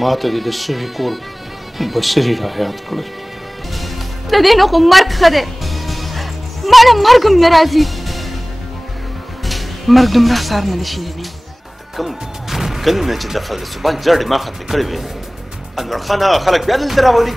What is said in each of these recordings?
ما ته دې د سوي کور بسري را یاد کړل د دې نو خو مرګ ښه دی ما له مرګ هم نه راځي مرګ دومره سار نه شي یعنی کوم کله نه چې د فلسفان جړې ما ختم کړې وي انور خان هغه خلک بیا دلته راولي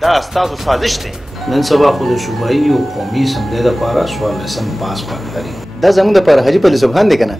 دا ستاسو سازش دی نن سبا خو د صوبایي او قومي اسمبلۍ لپاره څوارلسم پاس پک لري دا زموږ لپاره حاجي فیلسوف خان دی که نه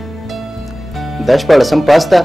دا شپاړسم پاس ده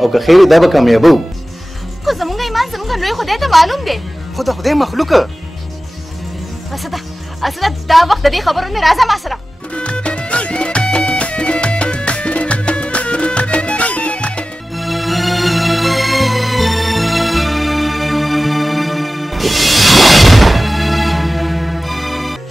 او که خیر دا به کامیابه وو خو زمونږ ایمان زمونږ لوی خدای ته معلوم دی خو د خدای مخلوقه اسده اسده دا وخت د دې خبرو نه راځه ما سره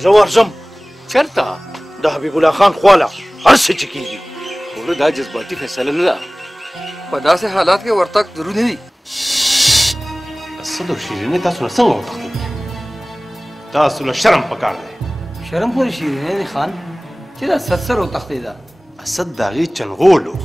زه ورځم چرته د حبیب الله خان خواله هر څه چې کیږي خو دا جذباتي فیصله نه ده په داسې حالات کې ورتګ ضروري نه دي اصل شیرینې تاسو نه څنګه وتښتېدل تاسو له شرم پکار دی شرم پورې شیرینې دی خان چې دا اسد سره وتښتېده اسد د هغې چنغولو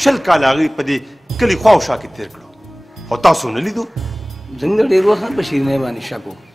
شل کاله هغوی په دې کلي خواوشا کې تېر کړو او تاسو نه لیدو زموږ ډېر وخت په شیرینې باندې شک وکړو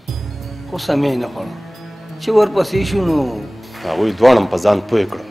خو سمې نه خوړه چې ورپسې شو نو هغوی دواړه په ځان پوه کړه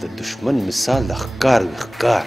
د دشمن مثال د ښکار وي ښکار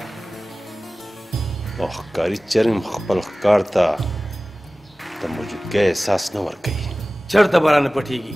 او ښکاري چرم خپل ښکار ته د موجودګۍ احساس نه ورکوي چرته به رانه پټېږي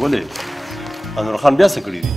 ولې انور خان بیا څه کړي دي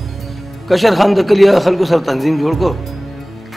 کشر خان د کلي خلکو سره تنظیم جوړ کو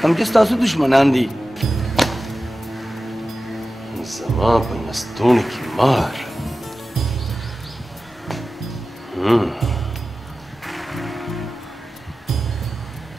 هم چې تاسو دشمنان دي زما په نستوني کې مار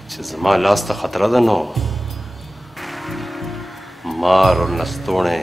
چې زما لاس ته خطر ده نو مار او لستوڼی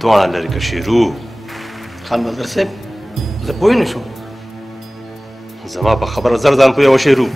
دواړه لرې که شیرو خان منظر صاحب زه پوه نه شوم زما په خبره زر ځان پوهوه شیرو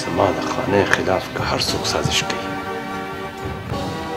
زما د خانه خلاف که هر څوک سازش کوي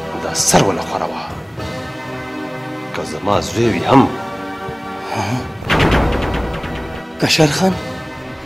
نو دا سر وله خوره وه که زما زوی وي هم کشر خان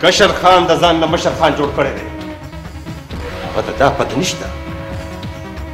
کشر خان د ځان نه مشر خان جوړ کړی دی هغه ته دا پته نشته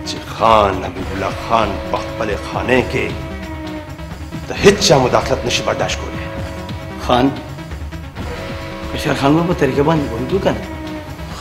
چې خان حبیب الله خان په خپل خانه کې د هیڅ چا مداخلت نشي برداشت کولی خان کشر خان په طریقه باندې وندو کنه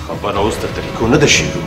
خبره اوس تر طریقو نه ده شیدو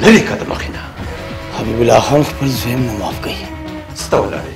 لرې که د مخې نه حبیب الله خان خپل زویم نه معاف کوي څه ته ولاړې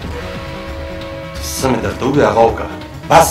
څه مې درته وویل هغه وکړه بس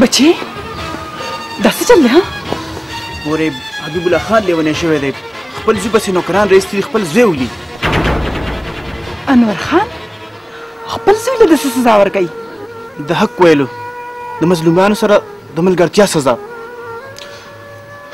بچي دا څه چل دی ها مورې حبیب الله خان لیونی شوی دی خپل زوی پسې نوکران راایستي دي خپل زوی ولي انور خان خپل زوی له د څه سزا ورکوي د حق ویلو د مظلومانو سره د ملګرتیا سزا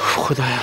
خدایا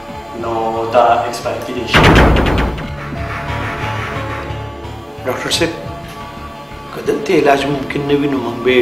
نو دا اکسپایر کیدی شي ډاکټر صاحب که دلته علاج ممکن نه وي نو موږ به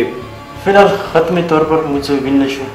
فلحال ختمې طور پر موږ څه وین نشو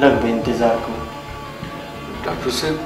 لږ به انتظار کوو ډاکټر صاحب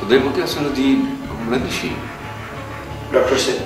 خدای مو که سره دی مړه نه شي ډاکټر صاحب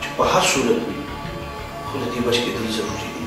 چې په هر صورت وي خو د دې بچ کېدل ضروري دي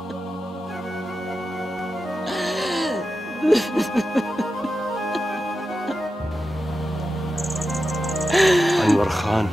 انور خان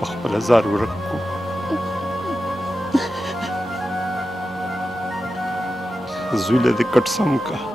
په خپل ځار ورک کو زوی له دې کټ سم کا